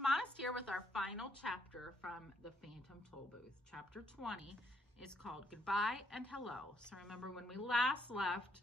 Modest here with our final chapter from the Phantom Tollbooth. Chapter 20 is called Goodbye and Hello. So remember when we last left,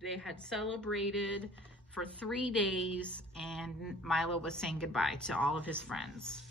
they had celebrated for three days and Milo was saying goodbye to all of his friends.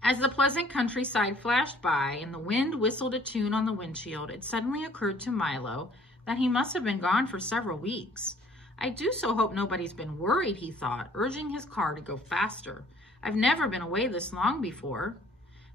As the pleasant countryside flashed by and the wind whistled a tune on the windshield, it suddenly occurred to Milo that he must have been gone for several weeks. I do so hope nobody's been worried, he thought, urging his car to go faster. I've never been away this long before.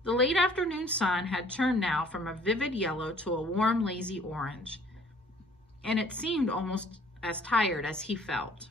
The late afternoon sun had turned now from a vivid yellow to a warm, lazy orange, and it seemed almost as tired as he felt.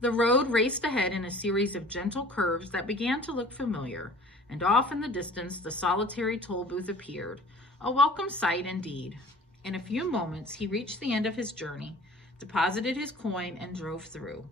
The road raced ahead in a series of gentle curves that began to look familiar, and off in the distance the solitary toll booth appeared, a welcome sight indeed. In a few moments he reached the end of his journey, deposited his coin, and drove through.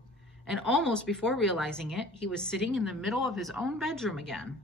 And almost before realizing it, he was sitting in the middle of his own bedroom again.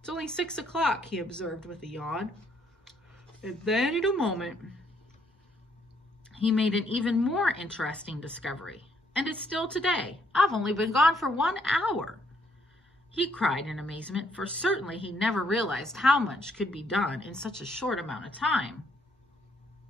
It's only six o'clock, he observed with a yawn. And then in a moment, he made an even more interesting discovery. And it's still today. I've only been gone for one hour. He cried in amazement, for certainly he never realized how much could be done in such a short amount of time.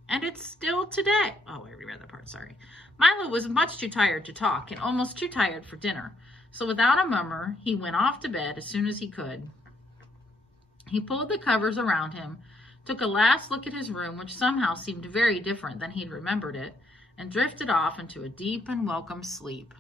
And it's still today. Oh, I already read that part, sorry. Milo was much too tired to talk and almost too tired for dinner. So without a murmur, he went off to bed as soon as he could. He pulled the covers around him, took a last look at his room, which somehow seemed very different than he'd remembered it, and drifted off into a deep and welcome sleep.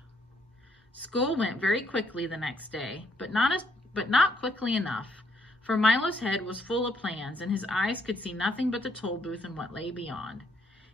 School went very quickly the next day, but not as but not quickly enough, for Milo's head was full of plans, and his eyes could see nothing but the toll booth and what lay beyond.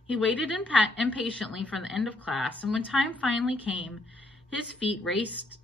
He waited impa- impatiently for the end of class, and when time finally came, his feet raced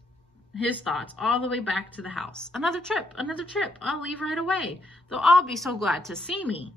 his thoughts all the way back to the house. Another trip, another trip. I'll leave right away. They'll all be so glad to see me.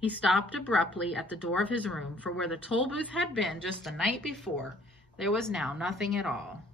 He stopped abruptly at the door of his room, for where the toll booth had been just the night before, there was now nothing at all.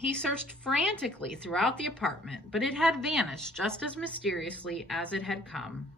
He searched frantically throughout the apartment, but it had vanished just as mysteriously as it had come.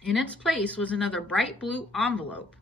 In its place was another bright blue envelope,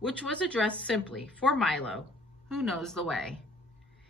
which was addressed simply, For Milo, who knows the way.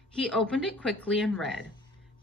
He opened it quickly and read,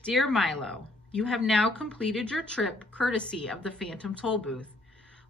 Dear Milo, you have now completed your trip courtesy of the Phantom Tollbooth.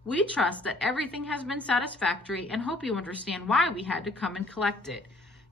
We trust that everything has been satisfactory and hope you understand why we had to come and collect it.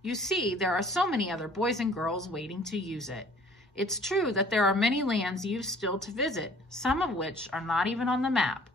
You see, there are so many other boys and girls waiting to use it. It's true that there are many lands you've still to visit, some of which are not even on the map,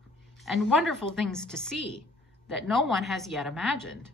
and wonderful things to see that no one has yet imagined.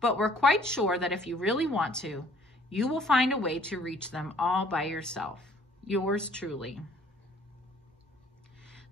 But we're quite sure that if you really want to, you will find a way to reach them all by yourself. Yours truly.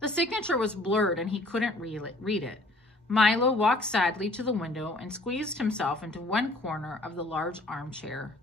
The signature was blurred and he couldn't read it. Milo walked sadly to the window and squeezed himself into one corner of the large armchair.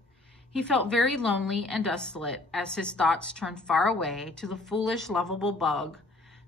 He felt very lonely and desolate as his thoughts turned far away to the foolish, lovable bug,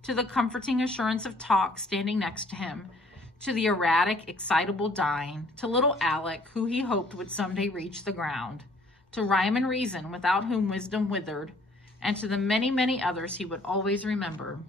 to the comforting assurance of Tock standing next to him, to the erratic, excitable Dynne, to little Alec, who he hoped would someday reach the ground, to Rhyme and Reason, without whom wisdom withered, and to the many, many others he would always remember.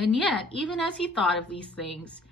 And yet, even as he thought of these things,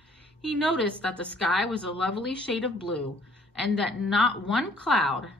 he noticed that the sky was a lovely shade of blue, and that not one cloud,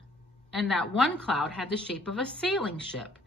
and that one cloud had the shape of a sailing ship.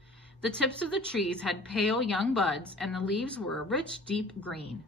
The tips of the trees had pale young buds, and the leaves were a rich, deep green.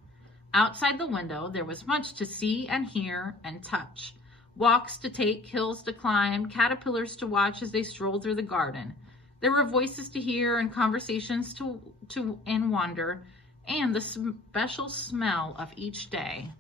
Outside the window, there was much to see and hear and touch. Walks to take, hills to climb, caterpillars to watch as they strolled through the garden. There were voices to hear and conversations to, to and wonder, and the special smell of each day.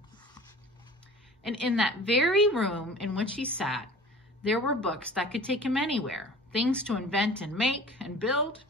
And in that very room in which he sat, there were books that could take him anywhere, things to invent and make and build,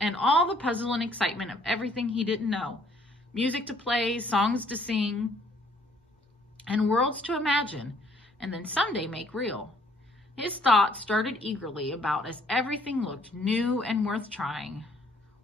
and all the puzzle and excitement of everything he didn't know music to play, songs to sing, and worlds to imagine, and then someday make real. His thoughts started eagerly about as everything looked new and worth trying.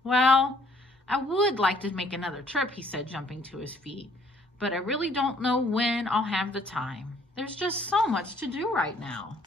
Well, I would like to make another trip, he said, jumping to his feet, but I really don't know when I'll have the time. There's just so much to do right now.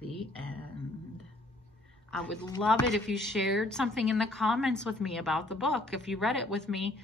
The end. I would love it if you shared something in the comments with me about the book, if you read it with me.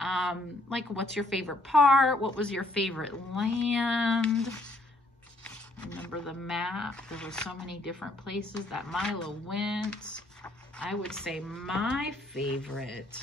Um, like, what's your favorite part? What was your favorite land? Remember the map. There were so many different places that Milo went. I would say my favorite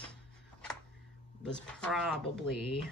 was probably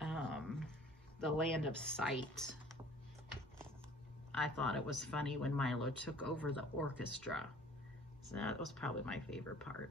um, the land of sight. I thought it was funny when Milo took over the orchestra. So that was probably my favorite part.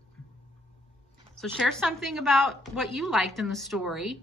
So share something about what you liked in the story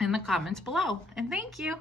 in the comments below. And thank you.